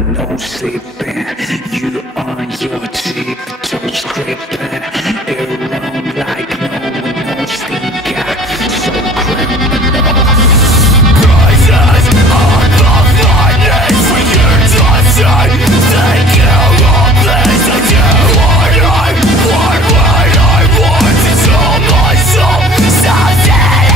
no sleeping. You on your tiptoes creeping.